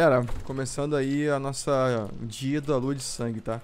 Galera, começando aí a nossa dia da lua de sangue, tá?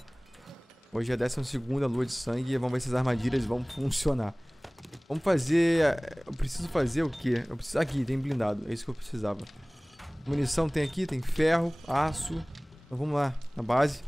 Hoje é a 12 lua de sangue e vamos ver se as armadilhas vão funcionar. Vamos fazer... Eu preciso fazer o quê? Eu preciso... Aqui, tem blindado. É isso que eu precisava. Munição tem aqui, tem ferro, aço. Então vamos lá, na base.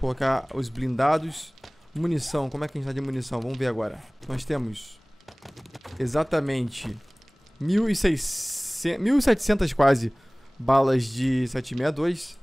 Colocar os blindados. Munição, como é que a gente tá de munição? Vamos ver agora. Nós temos exatamente 1.600, 1.700 quase balas de 762.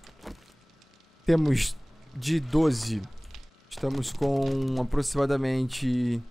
Temos de 12. Estamos com aproximadamente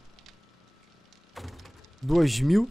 2.000.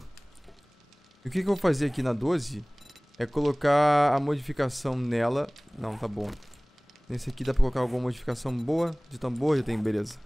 E o que, que eu vou fazer aqui na 12 é colocar a modificação nela. Não, tá bom. Nesse aqui dá pra colocar alguma modificação boa de tambor, já tem, beleza.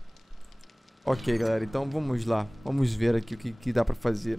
Ok, galera, então vamos lá. Vamos ver aqui o que, que dá pra fazer.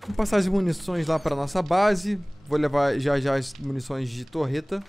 Vamos passar as munições lá pra nossa base. Vou levar já já as munições de torreta.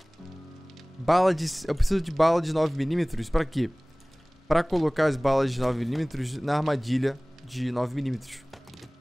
Bala de... Eu preciso de bala de 9mm. Pra quê? Pra colocar as balas de 9mm na armadilha de 9mm.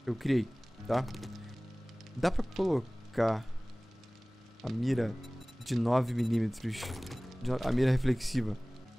Eu criei, tá? Dá pra colocar a mira de 9mm. A mira reflexiva.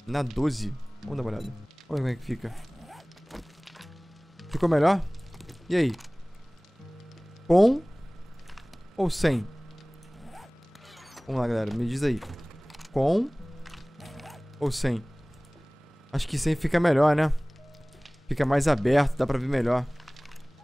Na 12. Vamos dar uma olhada. Ver como é que fica. Ficou melhor? E aí? Com ou sem? Vamos lá, galera. Me diz aí. Com ou sem? Acho que sem fica melhor, né? Fica mais aberto, dá pra ver melhor.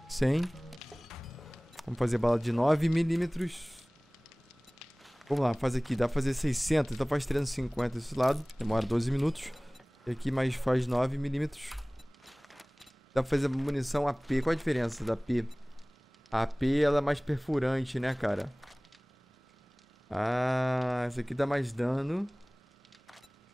Sem. Vamos fazer bala de 9 milímetros. Vamos lá, faz aqui. Dá pra fazer 600, então faz 350 desse lado. Demora 12 minutos. E aqui mais faz 9 milímetros. Dá pra fazer munição AP. Qual a diferença da AP? A AP ela é mais perfurante, né, cara? Ah, essa aqui dá mais dano.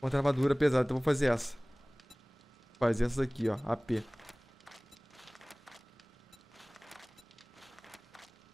Contra armadura pesada. Então vou fazer essa. Vou fazer essa daqui, ó. AP.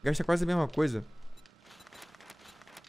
Gasta quase a mesma coisa.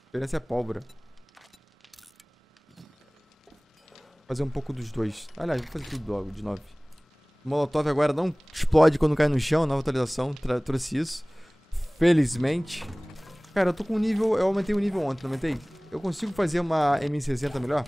A diferença é pólvora. Vou fazer um pouco dos dois. Aliás, vou fazer tudo logo, de 9. Molotov agora não explode quando cai no chão. Nova atualização trouxe isso. Felizmente. Cara, eu tô com um nível... Eu aumentei o nível ontem, não aumentei? Eu consigo fazer uma M60 melhor?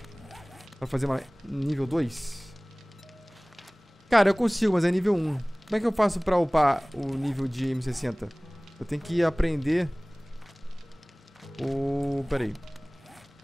Pra fazer uma nível 2? Cara, eu consigo, mas é nível 1. Como é que eu faço pra upar o nível de M60? Eu tenho que aprender... O... Pera aí.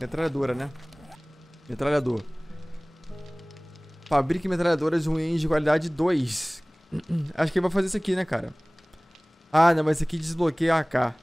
Metralhadora, né? Metralhador. Fabrique metralhadoras ruins de qualidade 2. Acho que ele vai fazer isso aqui, né, cara? Ah, não, mas isso aqui desbloqueia a AK.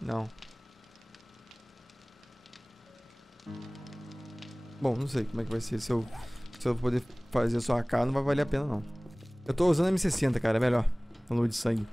Não. Bom, não sei como é que vai ser. Se eu, se eu poder fazer só AK, não vai valer a pena, não. Eu tô usando M60, cara. É melhor. Lua de sangue.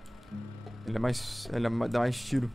Ele é mais... Ele é, dá mais tiro.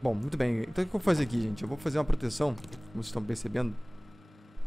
Bom, muito bem. Então o que eu vou fazer aqui, gente? Eu vou fazer uma proteção, como vocês estão percebendo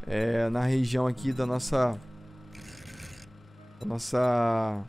é, na região aqui da nossa da nossa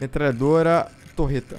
metralhadora torreta.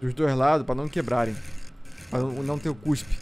Dos dois lados para não quebrarem. Para não ter o cuspe.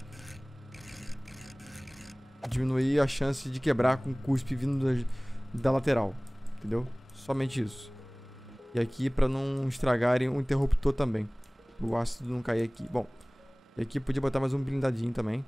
Diminuir a chance de quebrar com cuspe vindo da, da lateral entendeu? Somente isso. E aqui para não estragarem o interruptor também. O ácido não cair aqui. Bom e aqui podia botar mais um blindadinho também.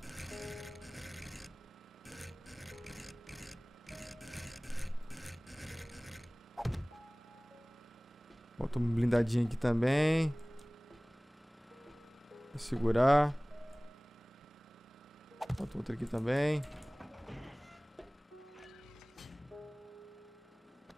Bota um blindadinho aqui também. Vou segurar. Bota outro aqui também.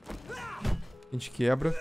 A gente quebra.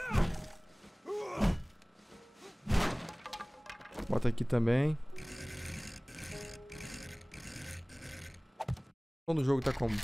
Bota aqui também. no jogo tá como?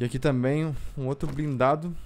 E aqui também um outro blindado.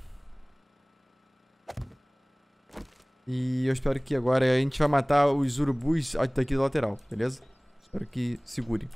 E eu espero que agora a gente vai matar os urubus daqui do lateral, beleza? Espero que segure.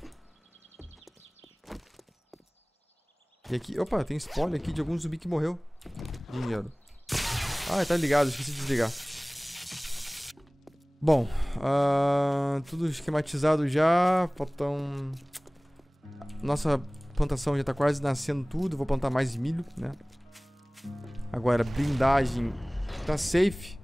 E aqui... Opa, tem spoiler aqui de algum zumbi que morreu. Dinheiro. Ah, tá ligado, esqueci de desligar. Bom, uh, tudo esquematizado já. Faltam. Nossa plantação já tá quase nascendo tudo. Vou plantar mais milho, né? Agora, blindagem Tá safe.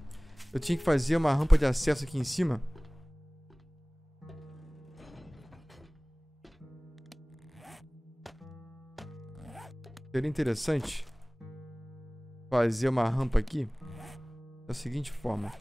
Eu tinha que fazer uma rampa de acesso aqui em cima. Seria interessante fazer uma rampa aqui da seguinte forma.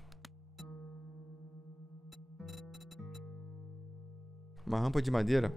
Uma rampa de madeira.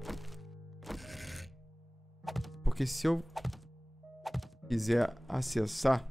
Porque se eu quiser acessar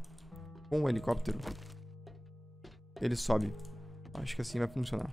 com o helicóptero, ele sobe. Acho que assim vai funcionar.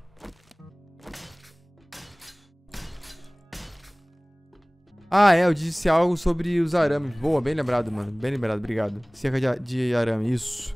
Ah, é, eu disse algo sobre os arames. Boa, bem lembrado, mano. Bem lembrado, obrigado. Cerca de, arame, isso.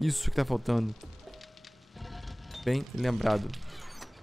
Isso que tá faltando. Bem lembrado.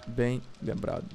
Bem lembrado.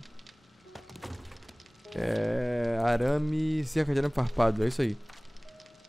É... Arame, cerca de arame farpado, é isso aí.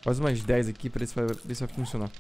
Faz umas 10 aqui pra ver se vai, ver se vai funcionar.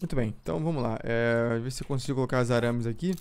Muito bem, então vamos lá. É, ver se eu consigo colocar as arames aqui.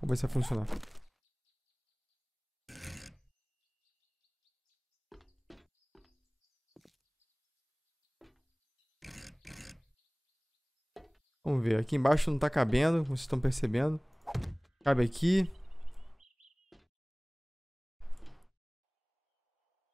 Vamos ver se vai funcionar. Vamos ver, aqui embaixo não tá cabendo, como vocês estão percebendo. Cabe aqui.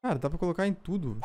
Cara, dá pra colocar em tudo.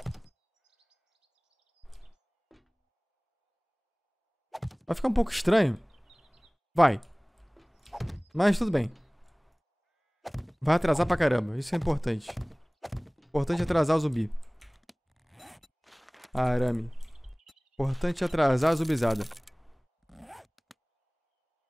Vai ficar um pouco estranho. Vai. Mas tudo bem. Vai atrasar pra caramba. Isso é importante. Importante atrasar o zumbi. Arame. Importante atrasar a zumbizada.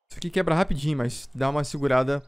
Isso aqui quebra rapidinho, mas dá uma segurada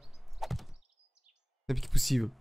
sempre que possível.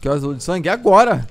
Que horas de sangue? Agora!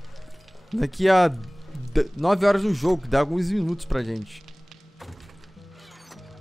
Daqui a 9 horas no jogo, que dá alguns minutos pra gente.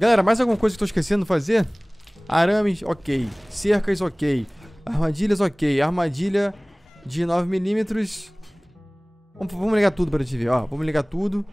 Galera, mais alguma coisa que eu tô esquecendo de fazer? Arames, ok. Cercas, ok. Armadilhas, ok. Armadilha de 9mm. Vamos, vamos ligar tudo pra gente ver, ó. Vamos ligar tudo.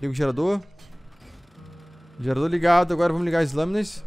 Liga o gerador. Gerador ligado. Agora vamos ligar as lâminas.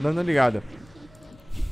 Lâmina ligada.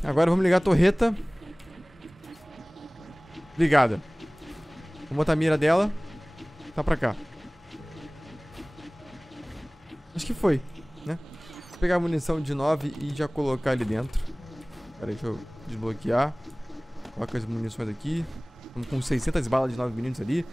Agora vamos ligar a torreta. Ligada. Vamos botar a mira dela. Tá pra cá. Acho que foi, né? Vou pegar a munição de 9 e já colocar ali dentro. Pera aí, deixa eu desbloquear. Coloca as munições aqui. Estamos com 600 balas de 9 minutos ali.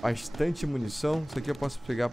Bastante munição. Isso aqui eu posso pegar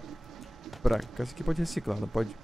pra cá. Isso aqui pode reciclar, não pode?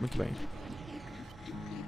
Muito bem.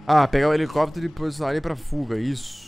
Ah, pegar o helicóptero e posicionar ele pra fuga, isso.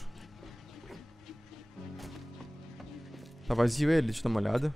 Tá vazio ele? Deixa eu dar uma olhada.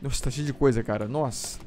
Nossa, tá cheio de coisa, cara. Nossa.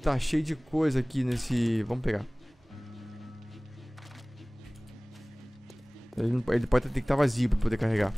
Tá cheio de coisa aqui nesse... Vamos pegar. Ele, ele pode ter que estar tá vazio pra poder carregar.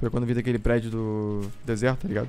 Foi quando vi daquele prédio do deserto, tá ligado?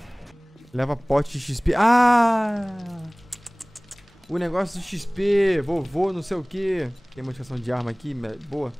Leva pote de XP. Ah! O negócio do XP, vovô, não sei o que. Tem modificação de arma aqui, boa.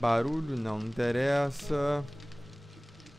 Barulho, não, não interessa.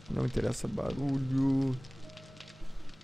Não interessa barulho.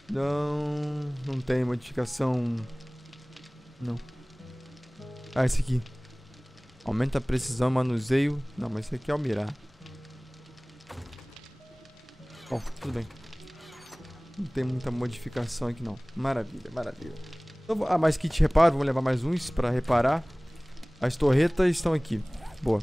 Não, não tem modificação. Não. Ah, esse aqui. Aumenta a precisão, manuseio. Não, mas esse aqui é o mirar. Bom, tudo bem. Não tem muita modificação aqui não. Maravilha, maravilha. Então, ah, mais kit reparo. Vamos levar mais uns pra reparar. As torretas estão aqui. Boa.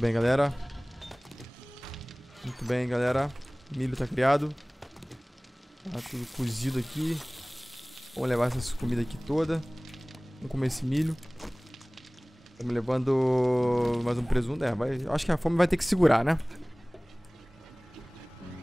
Muito bem, galera. Muito bem, galera. Milho tá criado. Tá tudo cozido aqui. Vamos levar essas comidas aqui toda. Vamos comer esse milho. Estamos levando mais um presunto. É, vai, acho que a fome vai ter que segurar, né?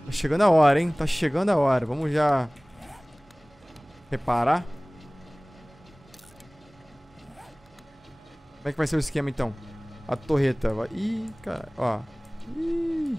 Tá chegando a hora, hein? Tá chegando a hora. Vamos já reparar. Como é que vai ser o esquema, então? A torreta. Vai... Ih, cara. Ó. Ih.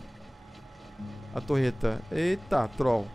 A torreta. Eita, troll.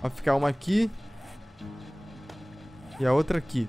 Vai ficar uma aqui. E a outra aqui.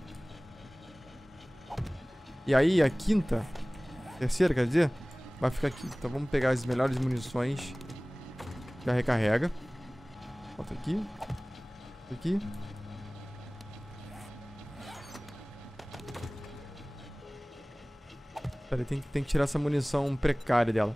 E aí, a quinta... Terceira, quer dizer? Vai ficar aqui. Então vamos pegar as melhores munições já recarrega. Bota aqui. Aqui. Tem, tem que tirar essa munição precária dela.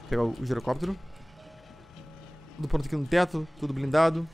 Vou pegar o, o girocóptero. Tudo pronto aqui no teto, tudo blindado.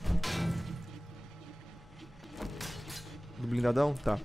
Tudo blindadão? Tá.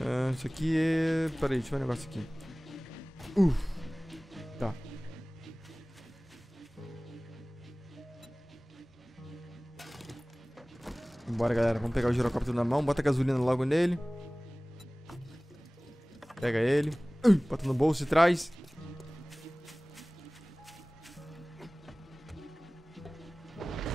Uh, isso aqui é... Pera aí, deixa eu ver um negócio aqui. Uh. Tá. Bora, galera. Vamos pegar o girocóptero na mão. Bota gasolina logo nele. Pega ele. Bota no bolso de trás.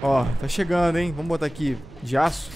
Ó, tá chegando, hein? Vamos botar aqui de aço.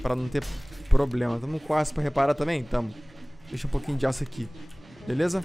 Pra não ter problema. Tamo aço pra reparar também? Tamo. Deixa um pouquinho de aço aqui. Beleza?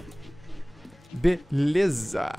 Beleza.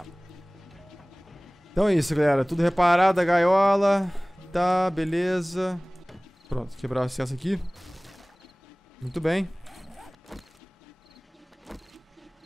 Então é isso, galera. Tudo reparado, a gaiola. Tá, beleza. Pronto, quebrar o acesso aqui. Muito bem.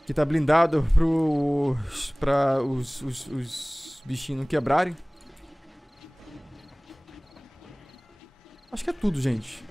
Aqui tá blindado pro, pra os, os, os bichinhos não quebrarem. Acho que é tudo, gente.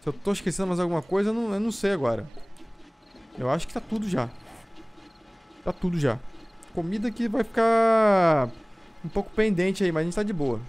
Se eu tô esquecendo mais alguma coisa, eu não, eu não sei agora. Eu acho que tá tudo já. Tá tudo já. Comida que vai ficar um pouco pendente aí, mas a gente tá de boa.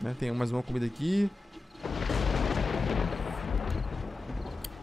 Né? Tem mais uma comida aqui.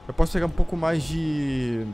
Eu posso pegar um pouco mais de...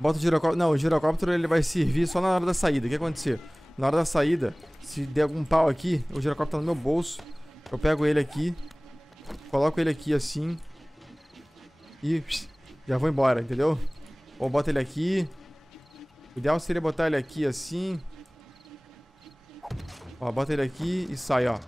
Bota o girocóptero. Não, o girocóptero ele vai servir só na hora da saída. O que acontecer? Na hora da saída, se der algum pau aqui, o girocóptero tá no meu bolso. Eu pego ele aqui, coloco ele aqui assim e já vou embora, entendeu? Ou bota ele aqui. O ideal seria botar ele aqui assim. Ó, bota ele aqui e sai, ó.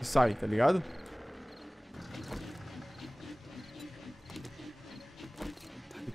E sai, tá ligado?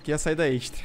Aqui é a saída extra.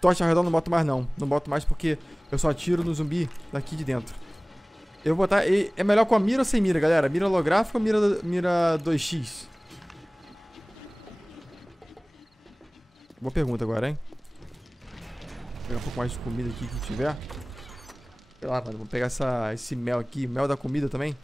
Tocha redonda não boto mais não. Não boto mais porque eu só atiro no zumbi daqui de dentro. Eu vou botar... É melhor com a mira ou sem mira, galera? Mira holográfica ou mira, mira 2x? Boa pergunta agora, hein? Vou pegar um pouco mais de comida aqui que tiver. Sei lá, mano. Vou pegar essa, esse mel aqui. Mel da comida também.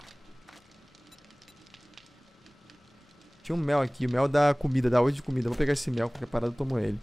Tinha um mel aqui, o mel da comida, da hoje de comida. Vou pegar esse mel, qualquer parada eu tomo ele.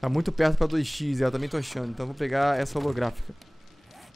Tá muito perto pra 2x, eu também tô achando. Então vou pegar essa holográfica.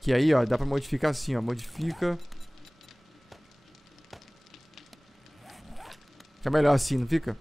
Que aí, ó, dá pra modificar assim, ó. Modifica. Fica melhor assim, não fica?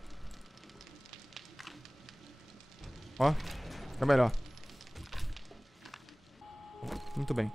Ó, fica melhor. Muito bem.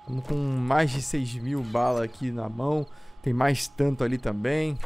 Estamos com mais de 6 mil balas aqui na mão. Tem mais tanto ali também.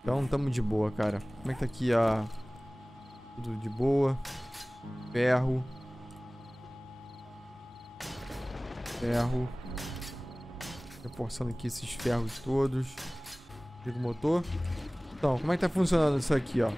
Então tamo de boa, cara. Como é que tá aqui a... Tudo de boa. Ferro. Ferro. Reforçando aqui esses ferros todos. Liga o motor. Então, como é que tá funcionando isso aqui, ó?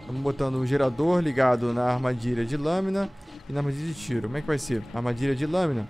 Estamos botando o gerador ligado na armadilha de lâmina e na armadilha de tiro. Como é que vai ser? armadilha de lâmina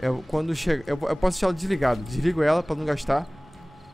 é quando chega... Eu, eu posso deixar ela desligada. Desligo ela pra não gastar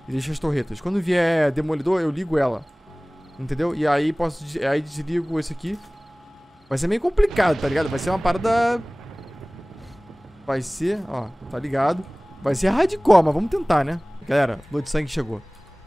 e deixo as torretas. Quando vier demolidor, eu ligo ela. Entendeu? E aí posso... Aí desligo esse aqui. Vai ser meio complicado, tá ligado? Vai ser uma parada... Vai ser... Ó, tá ligado? Vai ser hardcore, mas vamos tentar, né? Galera, lua de sangue chegou.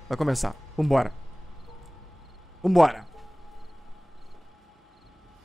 Vai começar. Vambora. Vambora.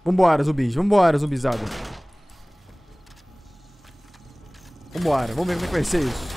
Vambora, zumbis. Vambora, zumbizada. Vambora. Vamos ver como é que vai ser isso.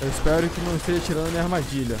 Eu espero que não esteja tirando minha armadilha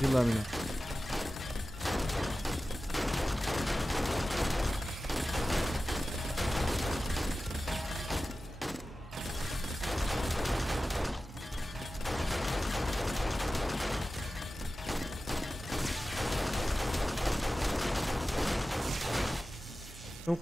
de lâmina.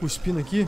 Cuspindo aqui.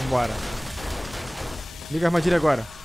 Vambora. Liga a armadilha agora.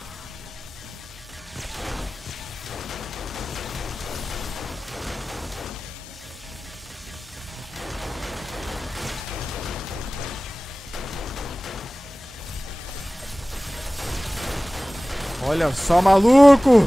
Olha só, maluco!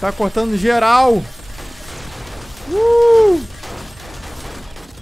Tá cortando geral! Uh!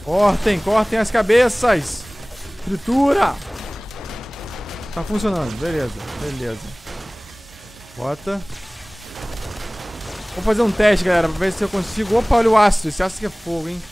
Cortem, cortem as cabeças! Tritura! Tá funcionando, beleza, beleza. Bota. Vou fazer um teste, galera, pra ver se eu consigo. Opa, olha o ácido. Esse ácido que é fogo, hein?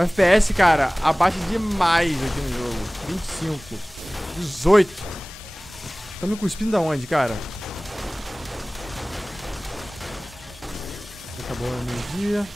O FPS, cara, abaixa demais aqui no jogo. 25. 18. Tá me cuspindo da onde, cara? Acabou a energia.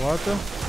Bota.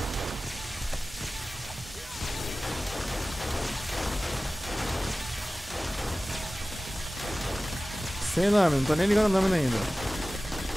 Sem lâmina, não tô nem ligando a lâmina ainda.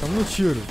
Tamo no tiro.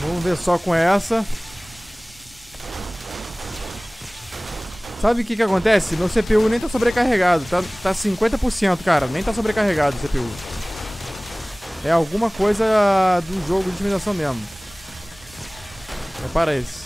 Vamos ver só com essa. Sabe o que que acontece? Meu CPU nem tá sobrecarregado. Tá, tá 50%, cara. Nem tá sobrecarregado o CPU. É alguma coisa do jogo de intimidação mesmo. Repara isso.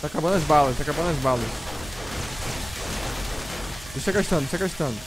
Tá acabando as balas, tá acabando as balas. Deixa gastando, deixa gastando.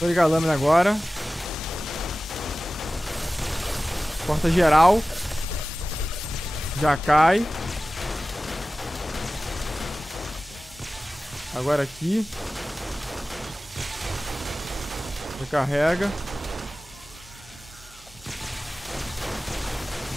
Vou ligar a lâmina agora. Corta geral. Já cai. Agora aqui. Recarrega.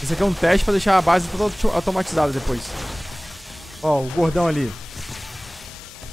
Esse aqui é um teste pra deixar a base toda automatizada depois. Ó, o gordão ali.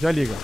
Já liga.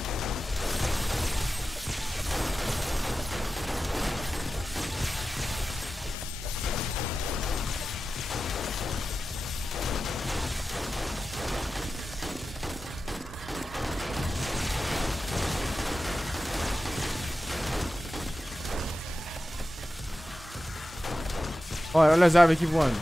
Olha, as aves aqui voando.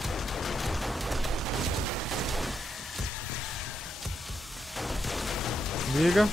Liga.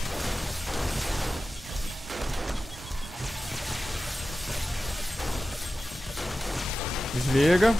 Desliga.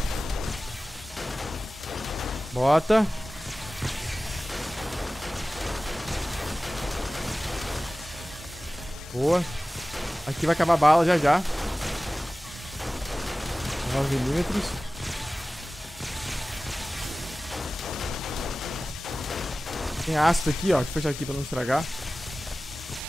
Bota. Boa. Aqui vai acabar a bala já já. 9 milímetros. Tem ácido aqui, ó. Deixa eu fechar aqui pra não estragar.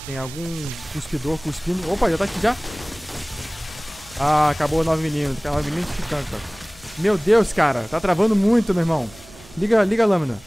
Tem algum cuspidor cuspindo. Opa, já tá aqui já. Ah, acabou 9 milímetros. 9 milímetros que tanca. Meu Deus, cara. Tá travando muito, meu irmão. Liga, liga a lâmina.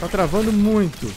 Tá travando muito.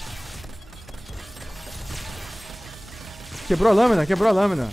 Quebrou a lâmina, quebrou a lâmina.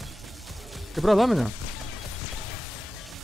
Quebrou a lâmina.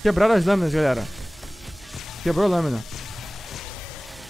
Quebraram as lâminas, galera. Quebrou a lâmina.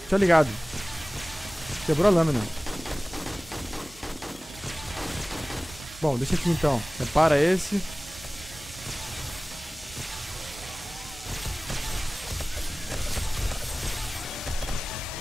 Tá ligado. Quebrou a lâmina. Bom, deixa aqui então. Repara esse.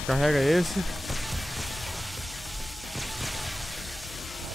Carrega esse.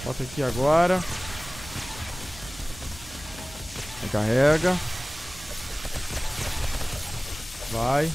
Bota aqui agora. Carrega. Vai.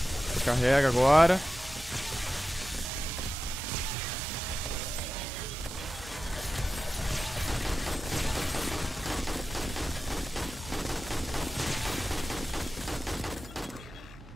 Carrega agora.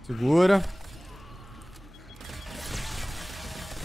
Segura.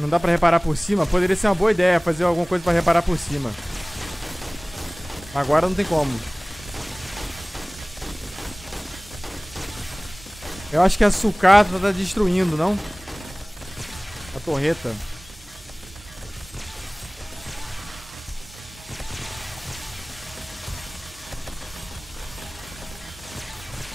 Não dá pra reparar por cima? Poderia ser uma boa ideia fazer alguma coisa pra reparar por cima. Agora não tem como. Eu acho que a sucata tá destruindo, não? A torreta.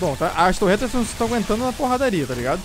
Bom, tá, as torretas estão aguentando na porradaria, tá ligado?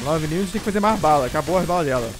9 mm tem que fazer mais bala. Acabou as balas dela.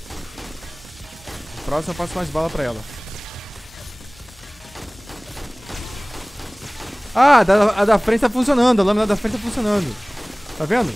O próximo eu passo mais bala pra ela. Ah, a da, a da frente tá funcionando. A lâmina da frente tá funcionando. Tá vendo?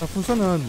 Tá funcionando.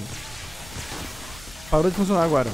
Parou de funcionar agora.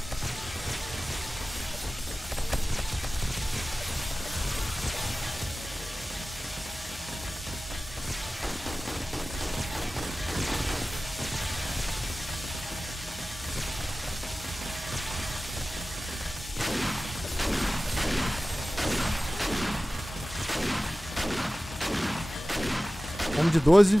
De 12.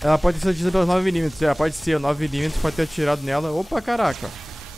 Ela pode ser atingida pelos 9mm. Ela pode ser, 9mm pode ter atirado nela. Opa, caraca.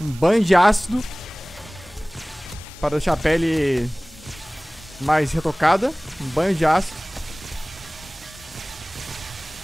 Um banho de ácido. Para deixar a pele mais retocada. Um banho de ácido.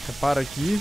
Repara aqui.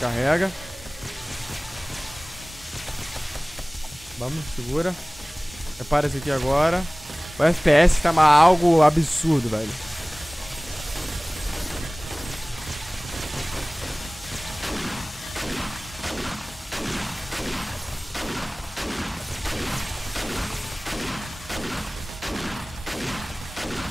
Carrega. Vamos, segura. Repara isso aqui agora. O FPS tá algo absurdo, velho.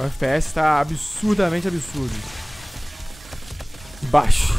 O FPS tá absurdamente absurdo. Baixo.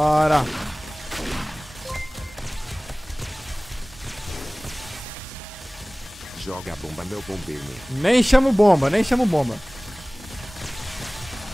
Senhora! Joga a bomba, meu bombeiro. Nem chamo bomba, nem chamo bomba.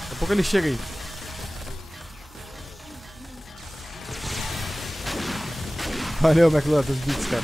Daqui a pouco ele chega aí. Valeu, McLaren, dos bits, cara.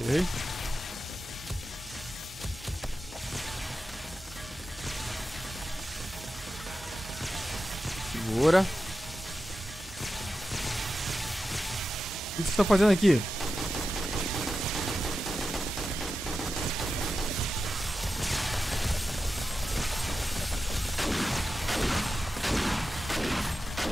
Ok. Vocês estão fazendo aqui?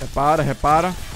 Repara, repara.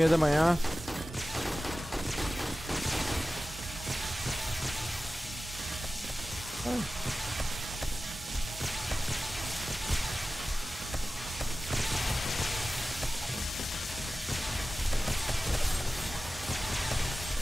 Meia da manhã.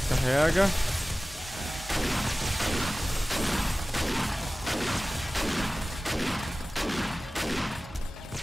Carrega.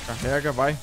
Carrega, vai.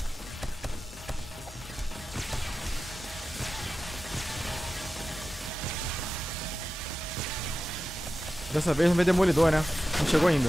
Dessa vez não veio demolidor, né? Não chegou ainda.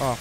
Ó.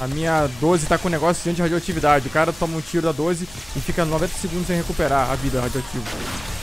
A minha 12 tá com um negócio de anti-radioatividade. O cara toma um tiro da 12 e fica 90 segundos sem recuperar a vida radioativa.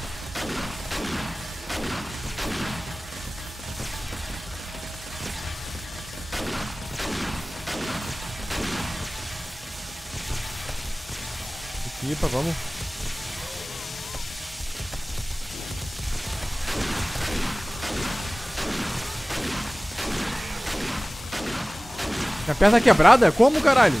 Perna quebrada? Como, caralho?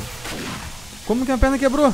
Como que a perna quebrou?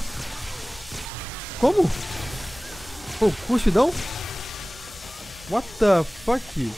Como? Pô, cuspidão? What the fuck?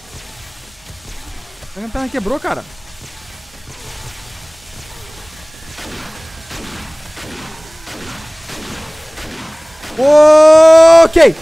A minha perna quebrou, cara. Ok!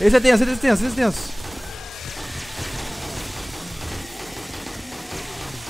Esse é tenso, esse é tenso, esse é tenso.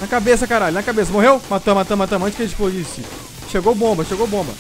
Na cabeça, caralho, na cabeça. Morreu? Matamos, matamos, matamos. Antes que ele explodisse. Chegou bomba, chegou bomba.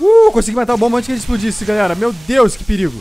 Uh, consegui matar o bomba antes que ele explodisse, galera. Meu Deus, que perigo.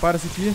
Para esse aqui.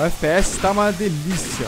O FPS tá uma delícia.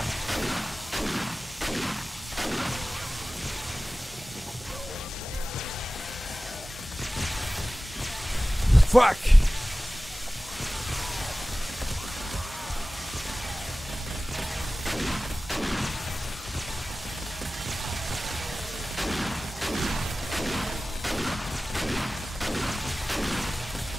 Fuck!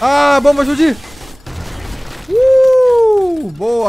Ah, bomba, Judy!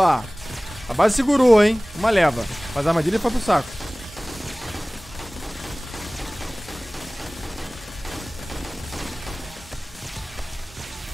A base segurou, hein? Uma leva. Mas a armadilha foi pro saco.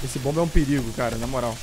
Esse bomba é um perigo, cara, na moral.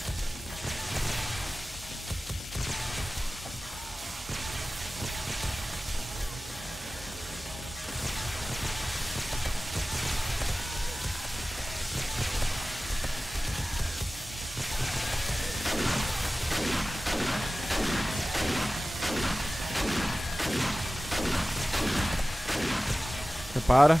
Para.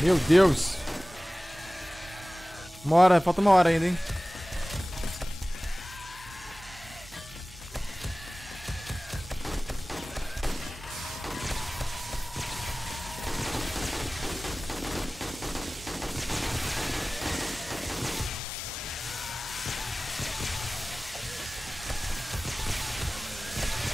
Meu Deus. Uma hora, falta uma hora ainda, hein?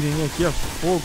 Esse pequenininho aqui, ó, fogo.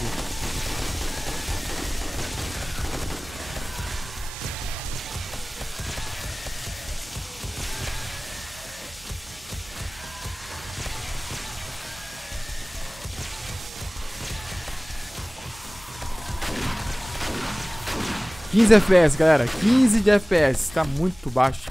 Quinze FPS, galera. 15 de FPS. Tá muito baixo.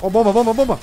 Ó, oh, bomba, bomba, bomba.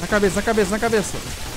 Na cabeça, na cabeça, na cabeça.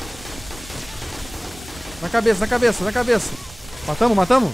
Cabeça, na cabeça, na cabeça. Matamos, matamos?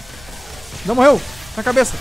Não morreu. Na cabeça.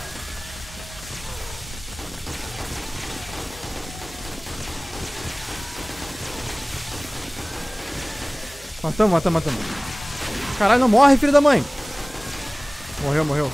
Matamos, matamos, matamos. Caralho, não morre, filho da mãe. Morreu, morreu.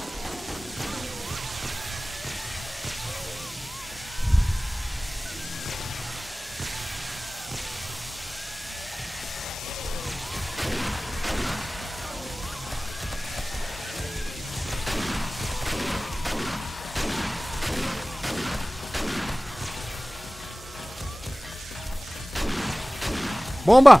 Bomba!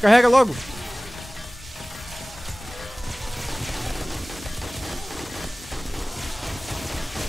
Carrega logo.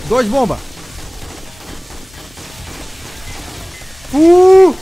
Dois bomba. Uh!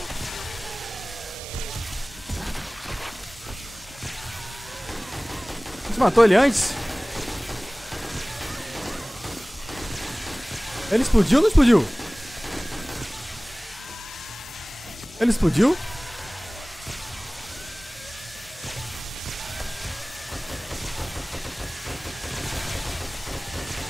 matou ele antes? Ele explodiu ou não explodiu? Ele explodiu?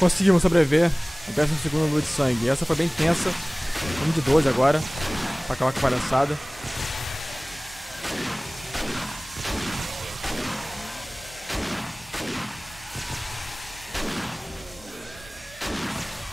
Conseguimos sobreviver a 12 segunda lua de sangue. Essa foi bem tensa. Vamos de 12 agora. Pra acabar com a palhaçada.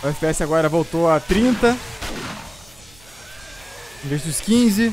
O FPS agora voltou a 30. Em vez dos 15.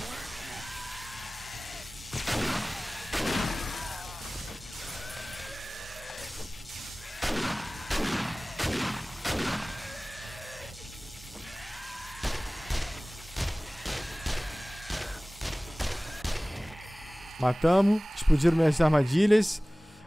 Matamos, explodiram minhas armadilhas.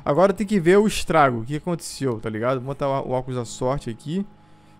Agora tem que ver o estrago, o que aconteceu, tá ligado? Vou botar o óculos da sorte aqui.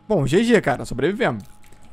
Bom, GG, cara, sobrevivemos.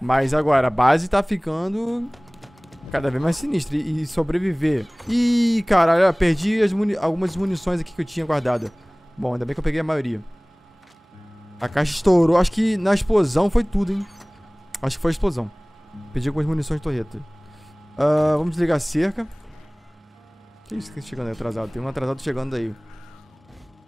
Mas agora, a base tá ficando cada vez mais sinistra. E, sobreviver. Ih, cara, olha, perdi muni algumas munições aqui que eu tinha guardada. Bom, ainda bem que eu peguei a maioria. A caixa estourou. Acho que na explosão foi tudo, hein? Acho que foi a explosão. Perdi algumas munições de torreta. Uh, vamos desligar a cerca. Que isso que tá chegando aí atrasado? Tem um atrasado chegando aí.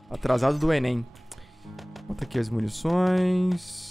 Atrasado do Enem. Bota aqui as munições.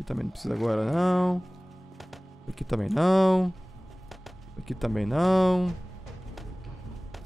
Aqui também não precisa agora, não. Aqui também não. Aqui também não.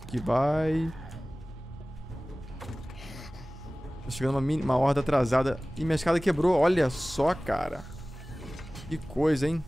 Aqui vai. Tá chegando uma, uma horda atrasada. E minha escada quebrou. Olha só, cara. Que coisa, hein?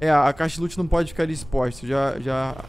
É, a caixa de loot não pode ficar exposta. Já, já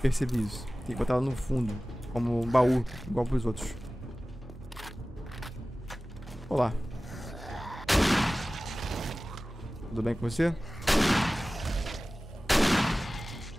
percebi isso. Tem que botar ela no fundo, como um baú, igual pros outros. Olá. Tudo bem com você?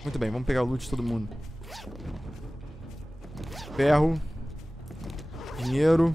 Muito bem, vamos pegar o loot de todo mundo. Ferro. Dinheiro.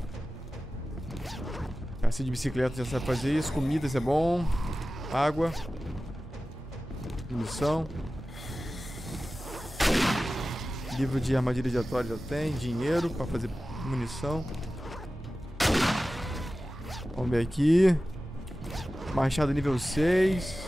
Cacete de bicicleta já sabe fazer isso. Comida, isso é bom. Água. Munição. Livro de armadilha de atório já tem. Dinheiro pra fazer munição. Vamos ver aqui. Machado nível 6.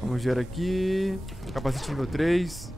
Vamos ver aqui. Capacete nível 3.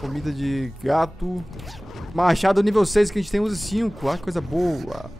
Comida de gato. Machado nível 6 que a gente tem usa 5. Ah, coisa boa.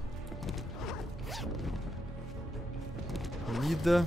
vida.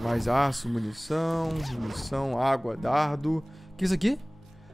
Mais aço, munição, munição, água, dardo. O que é isso aqui?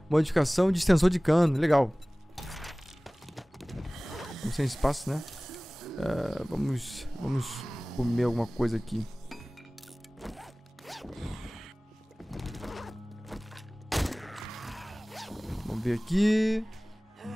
Modificação de extensor de cano. Legal. Vamos sem espaço, né? Uh, vamos, vamos comer alguma coisa aqui. Vamos ver aqui.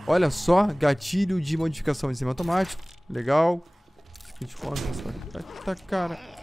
Olha só, gatilho de modificação em cima automático. Legal. A gente come essa tá, cara.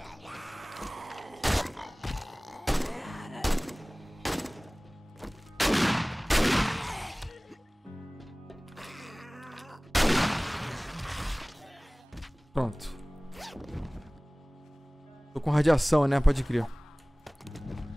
Com radiação, né? Pode crer.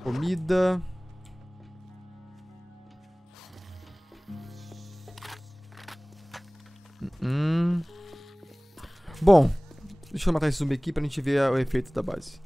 Comida. Hum. Bom, deixa eu matar esse zumbi aqui pra gente ver o efeito da base.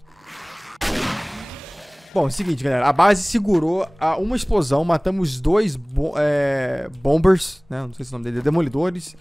Bom, é o seguinte, galera. A base segurou a uma explosão. Matamos dois bo é, bombers, né? Não sei se é o nome dele. Demolidores.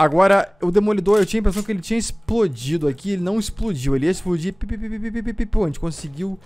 Agora, o demolidor, eu tinha a impressão que ele tinha explodido aqui. Ele não explodiu. Ele ia explodir. A gente conseguiu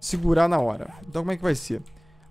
segurar na hora. Então, como é que vai ser?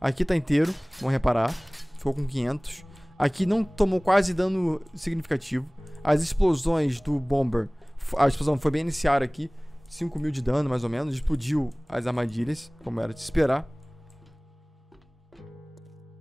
Aqui tá inteiro. Vamos reparar. Ficou com 500. Aqui não tomou quase dano significativo. As explosões do Bomber, a explosão foi bem iniciada aqui, 5 mil de dano mais ou menos, explodiu as armadilhas, como era de esperar.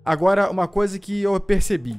Agora, uma coisa que eu percebi,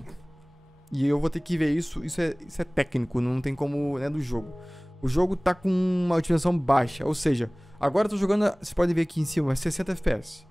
e eu vou ter que ver isso, isso é, isso é técnico, não tem como, né, do jogo. O jogo tá com uma otimização baixa, ou seja, agora eu tô jogando, vocês podem ver aqui em cima, 60 FPS.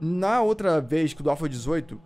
Na outra vez que do Alpha 18, uh,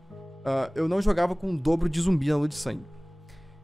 eu não jogava com o dobro de zumbi na lua de sangue.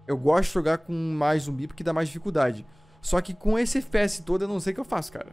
Eu gosto de jogar com mais zumbi porque dá mais dificuldade. Só que com esse FPS todo eu não sei o que eu faço, cara.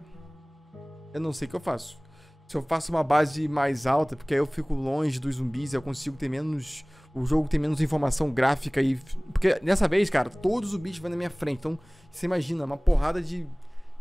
Eu não sei o que eu faço. Se eu faço uma base mais alta, porque aí eu fico longe dos zumbis, eu consigo ter menos. O jogo tem menos informação gráfica e. Porque nessa vez, cara, todos os bichos vão na minha frente. Então, você imagina, uma porrada de.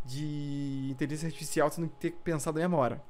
de inteligência artificial você não ter pensado na mesma hora.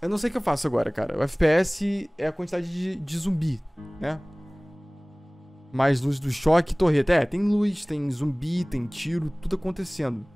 Eu não sei o que eu faço agora, cara. O FPS é a quantidade de, de zumbi, né? Mais luz do choque e torreta. É, tem luz, tem zumbi, tem tiro, tudo acontecendo.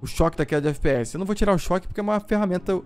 O choque da queda de FPS. Eu não vou tirar o choque porque é uma ferramenta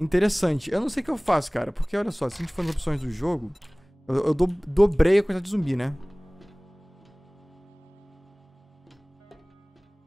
interessante. Eu não sei o que eu faço, cara. Porque, olha só, se a gente for nas opções do jogo... Eu, eu do, dobrei a quantidade de zumbi, né?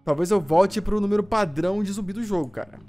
Talvez eu volte pro número padrão de zumbi do jogo, cara.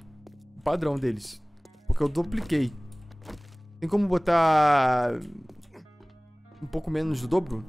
O padrão deles. Porque eu dupliquei. Tem como botar... Um pouco menos do dobro?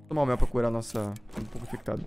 Vou tomar o mel pra curar a nossa... Um pouco infectado.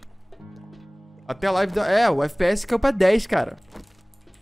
Até a live da... É, o FPS caiu pra 10, cara.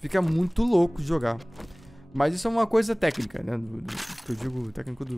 Fica muito louco de jogar. Mas isso é uma coisa técnica, né? Do, do, que eu digo técnico do,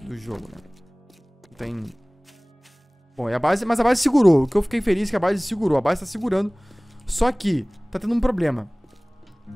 do jogo, né? Tem... Bom, e a base... Mas a base segurou. O que eu fiquei feliz é que a base segurou. A base tá segurando. Só que tá tendo um problema.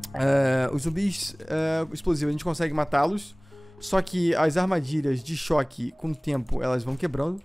Uh, os zumbis uh, explosivos, a gente consegue matá-los. Só que as armadilhas de choque, com o tempo, elas vão quebrando.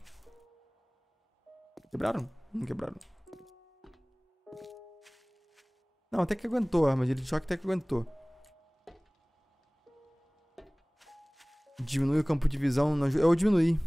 Quebraram? Não quebraram. Não, até que aguentou. A armadilha de choque até que aguentou. Diminui o campo de visão. Eu diminuí.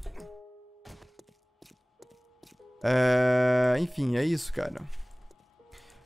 É... Enfim, é isso, cara.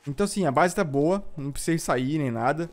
Então, assim, a base tá boa. Não precisei sair nem nada.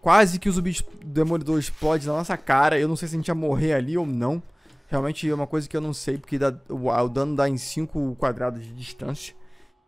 Quase que o zumbi demolidor explode na nossa cara. Eu não sei se a gente ia morrer ali ou não. Realmente é uma coisa que eu não sei, porque dá, o, dano dá em 5 quadrados de distância.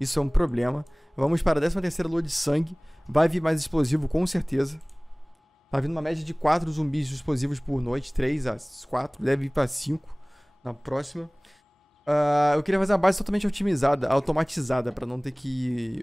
Isso é um problema. Vamos para a 13 terceira lua de sangue. Vai vir mais explosivo, com certeza. Tá vindo uma média de 4 zumbis explosivos por noite. 3 a 4. Deve ir para 5 na próxima. Uh, eu queria fazer uma base totalmente otimizada, automatizada, para não ter que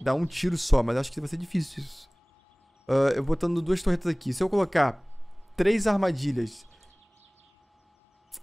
dar um tiro só. Mas acho que vai ser difícil isso. Uh, eu botando duas torretas aqui. Se eu colocar três armadilhas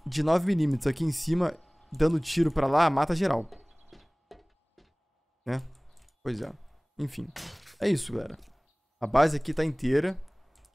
de 9mm aqui em cima, dando tiro pra lá, mata geral. Né? Pois é. Enfim. É isso, galera. A base aqui tá inteira.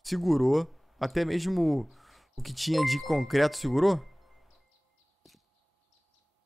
Segurou. Até mesmo o que tinha de concreto segurou.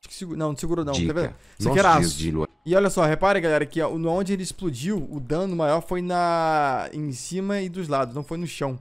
Acho que segurou. Não, não segurou não. Dica. Tá vendo? Isso aqui era aço. E olha só, repare, galera, que onde ele explodiu, o dano maior foi na em cima e dos lados, não foi no chão.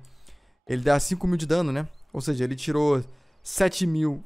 Ele dá 5 mil de dano, né? Ou seja, ele tirou 7 mil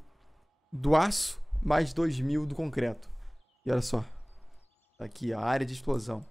do aço, mais 2 mil do concreto. E olha só. Tá aqui a área de explosão.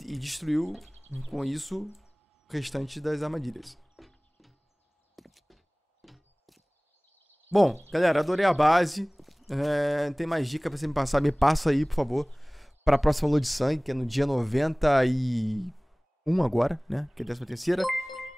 E, e destruiu com isso o restante das armadilhas. Bom, galera, adorei a base. É, tem mais dica pra você me passar? Me passa aí, por favor. Pra próxima lua de sangue, que é no dia 91 agora, né? Que é a décima terceira.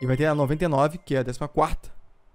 E vai ter a 99, que é a décima quarta.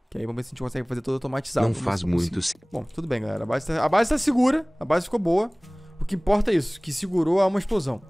Que aí vamos ver se a gente consegue fazer todo automatizado. Não faz muito. Bom, tudo bem, galera. A base, tá, a base tá segura, a base ficou boa. O que importa é isso, que segurou a uma explosão.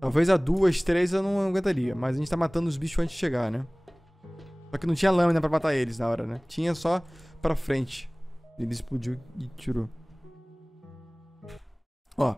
Talvez a duas, três eu não aguentaria. Mas a gente tá matando os bichos antes de chegar, né? Só que não tinha lâmina pra matar eles na hora, né? Tinha só pra frente. Ele explodiu e tirou. Ó.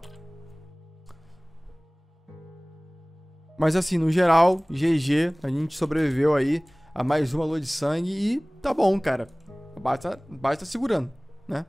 Mas assim, no geral, GG, a gente sobreviveu aí a mais uma lua de sangue e tá bom, cara. A base a base tá segurando, né?